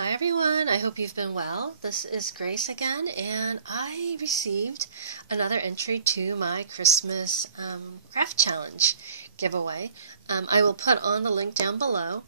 Hi everyone, I hope you've been well. This is Grace again, and I received another entry to my Christmas um, craft challenge giveaway. Um, I will put on the link down below,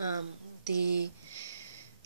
um, the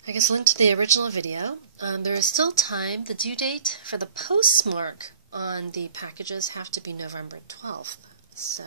I guess link to the original video. Um, there is still time. The due date for the postmark on the packages have to be November 12th, so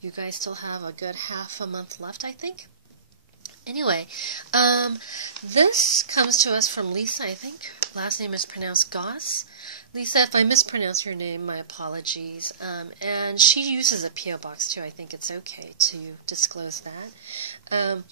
you guys still have a good half a month left, I think. Anyway, um, this comes to us from Lisa, I think. Last name is pronounced Goss. Lisa, if I mispronounce your name, my apologies. Um, and she uses a P.O. box too. I think it's okay to disclose that. Um,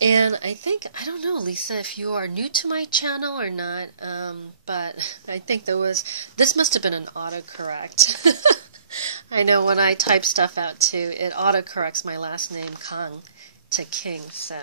and I think, I don't know, Lisa, if you are new to my channel or not, um, but I think there was, this must have been an autocorrect. I know when I type stuff out too, it autocorrects my last name, Kang to king. So,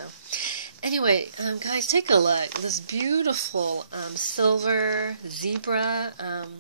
anyway, um, guys, take a look. This beautiful um, silver zebra um,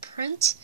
print.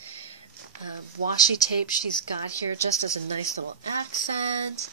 Um, washi tape she's got here just as a nice little accent.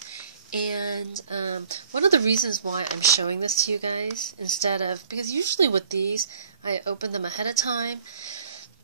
And um, one of the reasons why I'm showing this to you guys instead of, because usually with these, I open them ahead of time,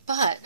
but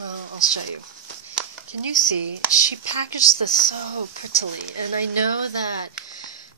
uh, I'll show you. Can you see? She packaged this so prettily. And I know that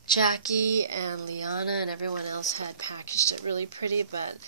Jackie and Liana and everyone else had packaged it really pretty, but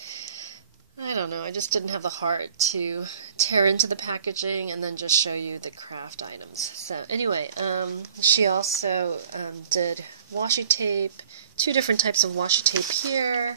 I don't know. I just didn't have the heart to tear into the packaging and then just show you the craft items. So anyway, um, she also um, did washi tape, two different types of washi tape here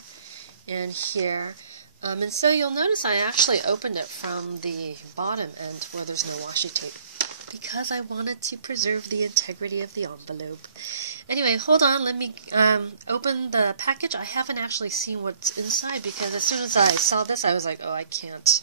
and here. Um, and so you'll notice I actually opened it from the bottom end where there's no washi tape because I wanted to preserve the integrity of the envelope. Anyway, hold on, let me um, open the package. I haven't actually seen what's inside because as soon as I saw this, I was like, oh, I can't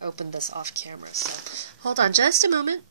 open this off camera. So hold on just a moment.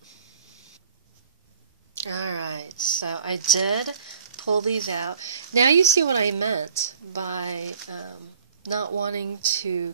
Alright, so I did pull these out. Now you see what I meant by um, not wanting to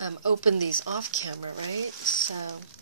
um, open these off camera, right? So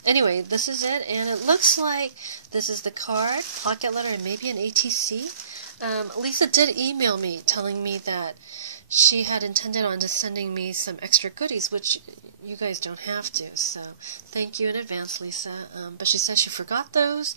anyway, this is it, and it looks like this is the card, pocket letter, and maybe an ATC. Um, Lisa did email me telling me that she had intended on just sending me some extra goodies, which you guys don't have to. So thank you in advance, Lisa. Um, but she said she forgot those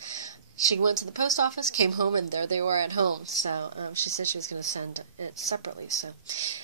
she went to the post office, came home, and there they were at home. So um, she said she was going to send it separately. So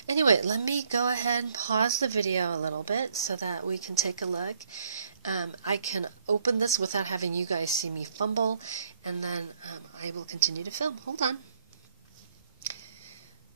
anyway, let me go ahead and pause the video a little bit so that we can take a look. Um, I can open this without having you guys see me fumble, and then um, I will continue to film. Hold on.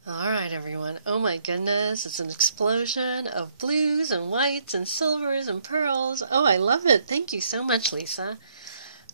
Alright everyone, oh my goodness, it's an explosion of blues and whites and silvers and pearls. Oh, I love it. Thank you so much, Lisa.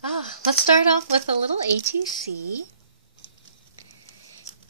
Ah, let's start off with a little ATC.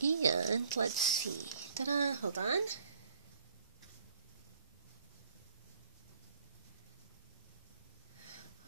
And let's see. Ta-da, hold on.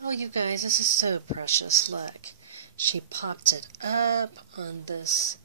Oh, you guys, this is so precious. Look. She popped it up on this.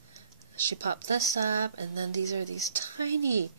She popped this up, and then these are these tiny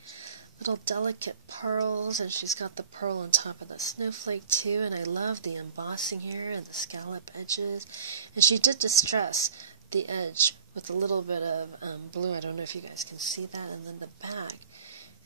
little delicate pearls and she's got the pearl on top of the snowflake too and I love the embossing here and the scallop edges. And she did distress the edge with a little bit of um, blue. I don't know if you guys can see that. And then the back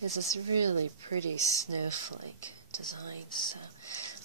is this really pretty snowflake design. So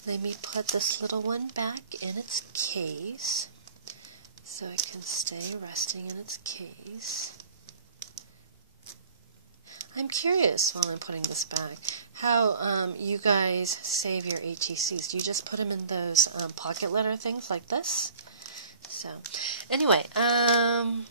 let me put this little one back in its case so it can stay resting in its case I'm curious while I'm putting this back how um, you guys save your ATCs. Do you just put them in those um, pocket letter things like this? So, anyway, um,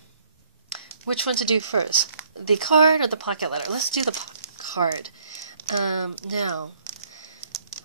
which one to do first? The card or the pocket letter? Let's do the card. Um, now,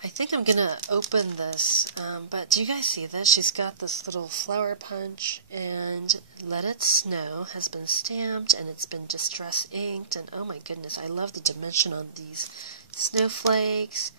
I think I'm gonna open this, um, but do you guys see this? She's got this little flower punch, and Let It Snow has been stamped, and it's been distress inked, and oh my goodness, I love the dimension on these snowflakes.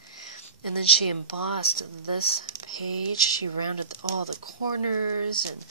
And then she embossed this page. She rounded all the corners, and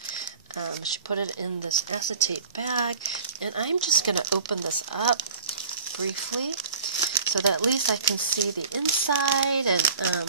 um, she put it in this acetate bag. And I'm just gonna open this up briefly so that at least I can see the inside and um,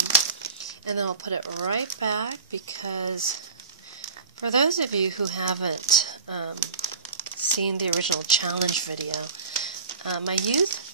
and then I'll put it right back because for those of you who haven't um, seen the original challenge video uh, my youth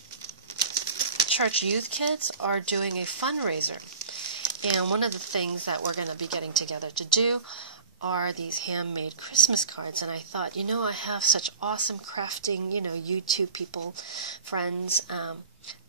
church youth kids are doing a fundraiser. And one of the things that we're going to be getting together to do are these handmade Christmas cards. And I thought, you know, I have such awesome crafting, you know, YouTube people, friends, um,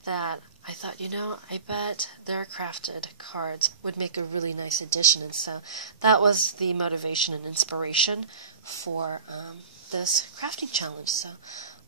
that I thought, you know, I bet their crafted cards would make a really nice addition. And so that was the motivation and inspiration for um, this crafting challenge. So,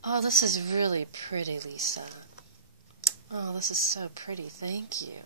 oh, this is really pretty, Lisa. Oh, this is so pretty. Thank you.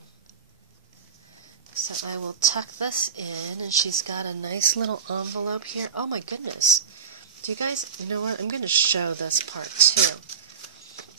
So I will tuck this in, and she's got a nice little envelope here. Oh my goodness. Do you guys, you know what? I'm going to show this part too.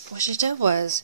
What she did was,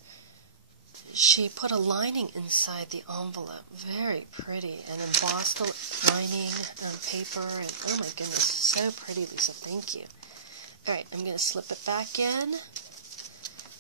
she put a lining inside the envelope. Very pretty. And embossed the lining on paper. And oh my goodness, so pretty, Lisa. Thank you. Alright, I'm going to slip it back in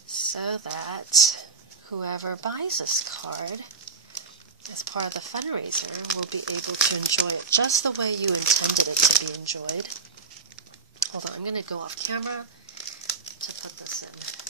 so that whoever buys this card as part of the fundraiser will be able to enjoy it just the way you intended it to be enjoyed. Hold on, I'm going to go off camera to put this in.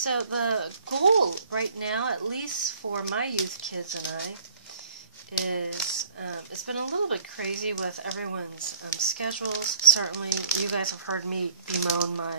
So the goal right now, at least for my youth kids and I, is um, it's been a little bit crazy with everyone's um, schedules. Certainly, you guys have heard me bemoan my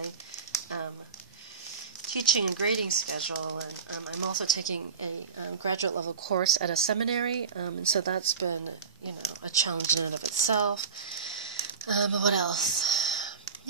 um, teaching and grading schedule, and um, I'm also taking a um, graduate level course at a seminary, um, and so that's been, you know, a challenge in and of itself. Um, what else?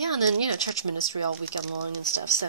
Yeah, and then you know, church ministry all weekend long and stuff. So,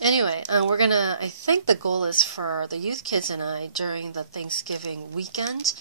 anyway, uh, we're gonna. I think the goal is for the youth kids and I during the Thanksgiving weekend,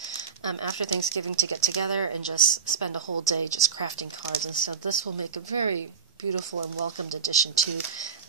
um, after Thanksgiving, to get together and just spend a whole day just crafting cards. And so this will make a very beautiful and welcomed addition to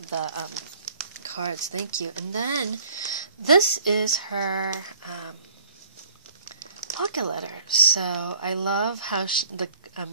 the um, cards. Thank you. And then this is her um, pocket letter. So I love how she, the um,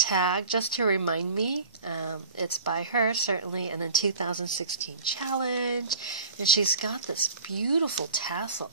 tag, just to remind me, um, it's by her certainly, and then 2016 challenge, and she's got this beautiful tassel.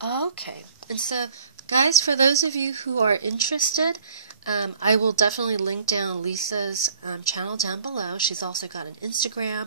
Oh, okay. And so, guys, for those of you who are interested, um, I will definitely link down Lisa's um, channel down below. She's also got an Instagram,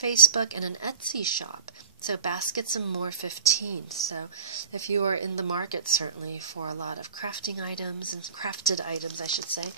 Facebook, and an Etsy shop. So Baskets and More 15. So if you are in the market certainly for a lot of crafting items and crafted items, I should say,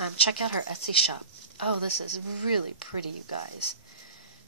um, check out her Etsy shop. Oh, this is really pretty, you guys.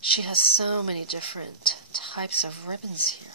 She has so many different types of ribbons here.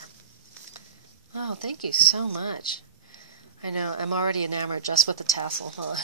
Oh, thank you so much. I know, I'm already enamored just with the tassel, huh?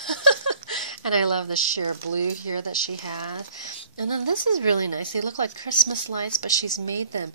and I love the sheer blue here that she has. And then this is really nice. They look like Christmas lights, but she's made them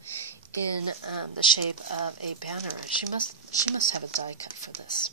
in um, the shape of a banner. She must she must have a die cut for this.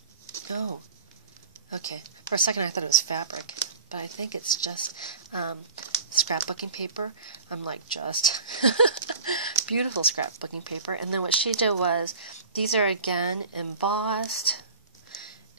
Oh, okay. For a second I thought it was fabric, but I think it's just um, scrapbooking paper. I'm like, just. Beautiful scrapbooking paper. And then what she did was, these are again embossed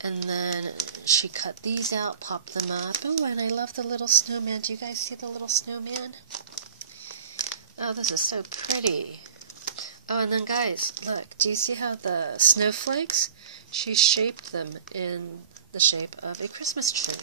and then she cut these out, popped them up. Oh, and I love the little snowman. Do you guys see the little snowman? Oh, this is so pretty. Oh, and then guys, look. Do you see how the snowflakes? She shaped them in the shape of a Christmas tree.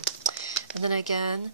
And then again,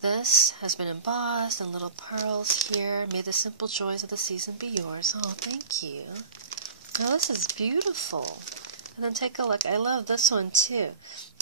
this has been embossed and little pearls here. May the simple joys of the season be yours. Oh, thank you. Oh, this is beautiful. And then take a look. I love this one too.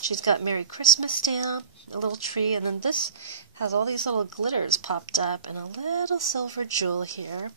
She's got Merry Christmas stamp, a little tree, and then this has all these little glitters popped up and a little silver jewel here.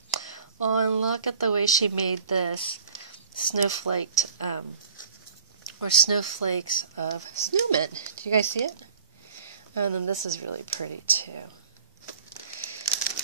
Oh, and look at the way she made this snowflaked, um, or snowflakes of snowmen. Do you guys see it? And then this is really pretty too.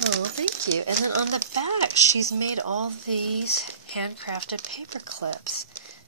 Oh, thank you. And then on the back, she's made all these handcrafted paper clips.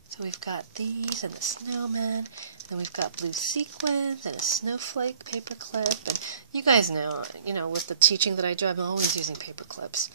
So we've got these and the snowman, and we've got blue sequins and a snowflake paper clip. And you guys know, you know, with the teaching that I do, I'm always using paper clips.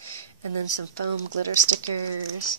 And then some foam glitter stickers.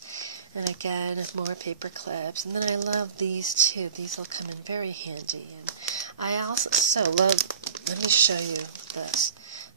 And again, more paper clips. And then I love these too. These will come in very handy. And I also so love, let me show you this.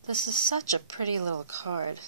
This is such a pretty little card.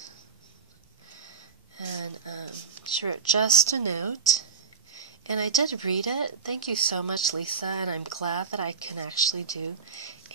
And um, she wrote just a note. And I did read it. Thank you so much, Lisa, and I'm glad that I can actually do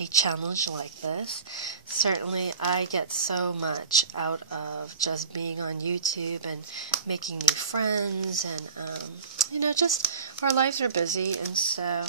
a challenge like this. Certainly, I get so much out of just being on YouTube and making new friends, and um, you know, just our lives are busy, and so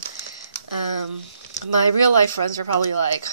um, my real life friends are probably like,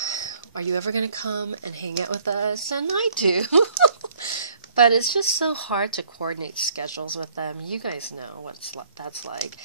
"Are you ever going to come and hang out with us?" And I do. but it's just so hard to coordinate schedules with them. You guys know what that's like.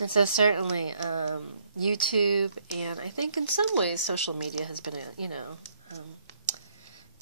And so certainly um, YouTube and I think in some ways social media has been a, you know, um,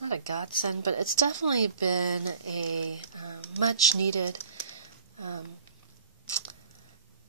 not a godsend, but it's definitely been a um, much needed um,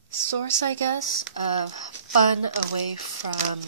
source, I guess, of fun away from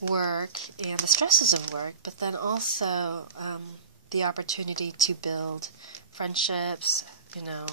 work and the stresses of work, but then also um, the opportunity to build friendships, you know,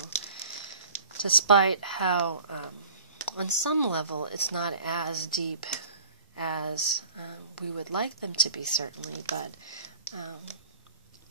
despite how, um, on some level, it's not as deep as um, we would like them to be, certainly, but um,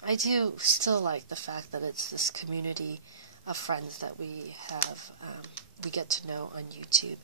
I do still like the fact that it's this community of friends that we have, um, we get to know on YouTube.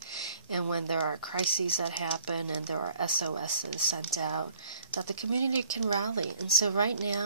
And when there are crises that happen and there are SOSs sent out, that the community can rally. And so right now,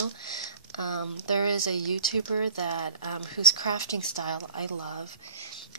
um, there is a YouTuber that um, whose crafting style I love,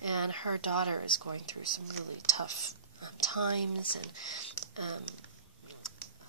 and her daughter is going through some really tough um, times, and um,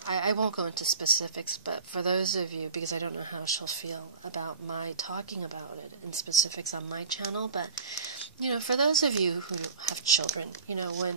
I, I, won't go into specifics, but for those of you, because I don't know how she'll feel about my talking about it in specifics on my channel, but you know, for those of you who have children, you know, when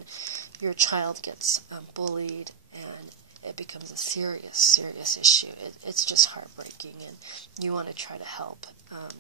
your child gets um, bullied and it becomes a serious, serious issue. It, it's just heartbreaking, and you want to try to help. Um,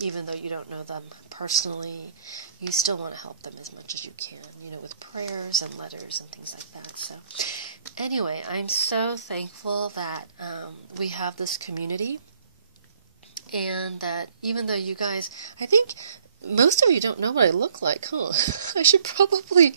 even though you don't know them personally, you still want to help them as much as you can, you know, with prayers and letters and things like that. So, anyway, I'm so thankful that um, we have this community, and that even though you guys, I think most of you don't know what I look like, huh? I should probably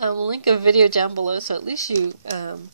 um, link a video down below so at least you um,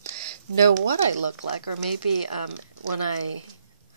know what I look like, or maybe um, when I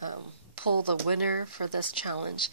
um, pull the winner for this challenge,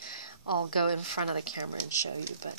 I'll go in front of the camera and show you. But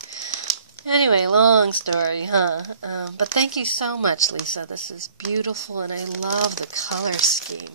anyway, long story, huh? Um, but thank you so much, Lisa. This is beautiful, and I love the color scheme.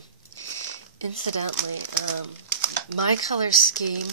Incidentally, um, my color scheme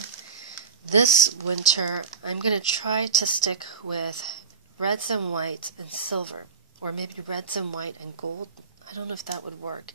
this winter, I'm going to try to stick with reds and whites and silver, or maybe reds and white and gold. I don't know if that would work.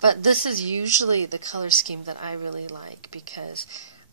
But this is usually the color scheme that I really like because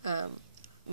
um,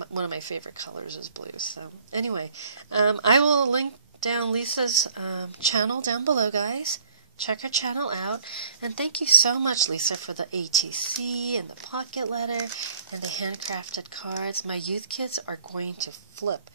one of my favorite colors is blue. So, anyway, um, I will link down Lisa's um, channel down below, guys. Check her channel out. And thank you so much, Lisa, for the ATC and the pocket letter and the handcrafted cards. My youth kids are going to flip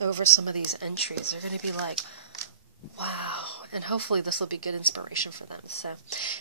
over some of these entries. They're going to be like, wow. And hopefully this will be good inspiration for them. So,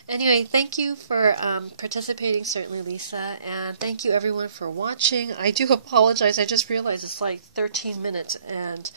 anyway, thank you for um, participating, certainly, Lisa. And thank you, everyone, for watching. I do apologize. I just realized it's like 13 minutes and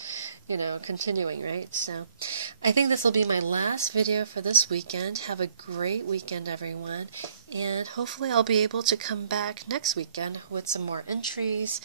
you know, continuing, right? So I think this will be my last video for this weekend. Have a great weekend, everyone. And hopefully I'll be able to come back next weekend with some more entries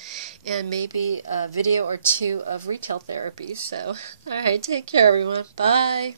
and maybe a video or two of retail therapy. So, alright, take care, everyone. Bye.